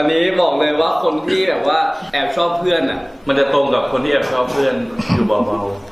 อันนี้บอกเลยว่าคนที่แบบว่าแอบชอบเพื่อนอะ มันจะตรงกับคนที่แอบชอบเพื่อนอยู่เบา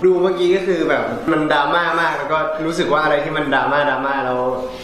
ดูเมื่อกี้ก็คือแบบมันดราม่ามากแล้วก็รู้สึกว่าอะไรที่มันดราม่าดราม่าแล้ว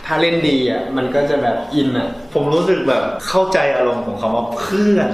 ถ้าเล่นดีอะมันก็จะแบบอินอะๆผมรู้สึกแบบเข้าใจอารมณ์ของคำว่าเพื่อน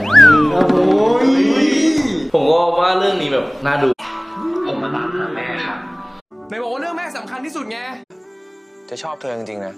โอ้ยๆผมก็ว่าเรื่องนี้แบบน่าดูไหนบอกว่าเรื่องแม่สำคัญที่สุดไง จะชอบเธอจริงๆนะ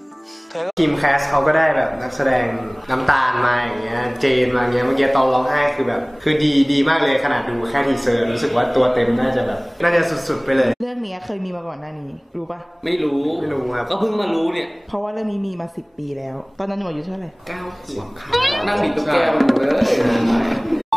เธอก็ทีม cast เขาก็ได้แบบนักแสดงน้ำตาลมาอย่างเงี้ย เจนมาอย่างเงี้ย เมื่อกี้ตอนร้องไห้คือแบบ คือดีดีมากเลยขนาดดูแค่ teaser รู้สึกว่าตัวเต็มน่าจะแบบ น่าจะสุดๆไปเลย เรื่องเนี้ยเคยมีมาก่อนหน้านี้ รู้ปะไม่รู้ไม่รู้ครับ ก็เพิ่งมารู้เนี่ย เพราะว่าเรื่องนี้มีมาสิบปีแล้ว ตอนนั้นหนูอายุเท่าไหร่เก้าขวบครับนั่งบิดตุ๊กแกมันอยู่เลย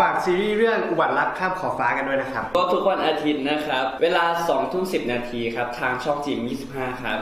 ฝากซีรีส์เรื่องอุบัติรักข้ามขอบฟ้ากันด้วยนะครับ ก็ทุกวันอาทิตย์นะครับ เวลา2ทุ่ม10 นาทีครับ ทางช่องจีม25 ครับ